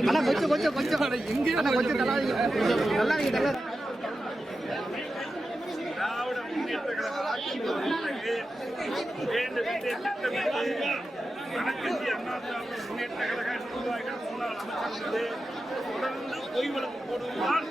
அண்ணா கொஞ்சம் கொஞ்சம் கொஞ்சம் அண்ணா கொஞ்சம் நல்லா நல்லா அண்ணா திராவிட முன்னேற்ற கழக நிர்வாகிகள் முன்னாள் அமைச்சர்கள் தொடர்ந்து பொய் வழக்கு போடுவதால்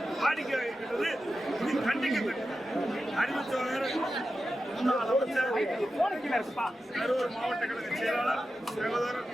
கரூர் மாவட்ட கழக செயலாளர் சகோதரர்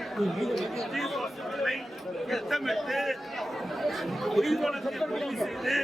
திட்டமிட்டு செய்து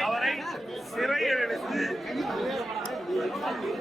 அவரை சிறையில் அடைத்து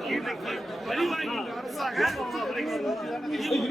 இன்னைக்கு பழிவாங்கிய அரசாக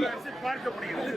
அரசு பார்க்கப்படுகிறது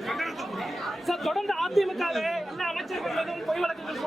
தொடர்ந்து அதிமுகவே பொய் வழக்குகள்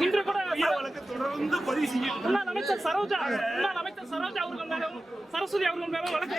இன்று கூட வழக்கு தொடர்ந்து பதிவு முன்னாள் அமைச்சர் சரோஜா முன்னாள் அமைச்சர் சரோஜா அவர்கள் மேலும் சரஸ்வதி அவர்கள் மேலும் வழக்கு.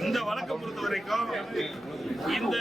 இந்த வழக்கை பொறுத்த வரைக்கும் இந்த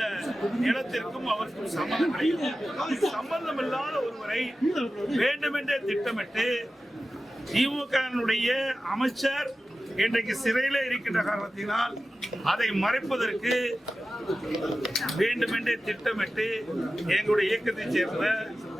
நிலத்திற்கும் அவருக்கும் சம்மந்தம் கிடையாது. சம்பந்தம் இல்லாத ஒருவரை வேண்டுமென்றே திட்டமிட்டு திமுகவினுடைய அமைச்சர் இன்றைக்கு சிறையில் இருக்கின்ற காரணத்தினால் அதை மறைப்பதற்கு வேண்டுமென்றே திட்டமிட்டு எங்களுடைய இயக்கத்தைச் சேர்ந்த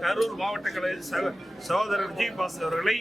கரூர் மாவட்ட கழக சக சகோதரர் விஜயபாஸ் அவர்களை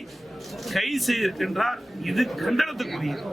கைது செய்திருக்கின்றார். இது கண்டனத்துக்குரியது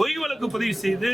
பொய் வழக்கு பதிவு செய்து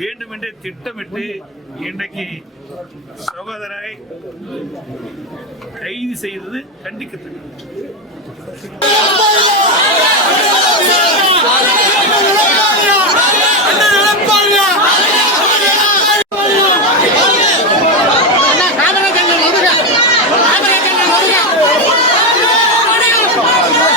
வேண்டுமென்றே திட்டமிட்டு இன்றைக்கு சகோதரரை கைது செய்தது கண்டிக்கத்தக்கது.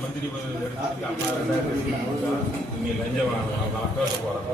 மந்திரி பதவி எடுத்துட்டு நீங்க லஞ்சம் வாங்க நான் பேச போறேன்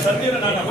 சத்தியம் நாங்கள்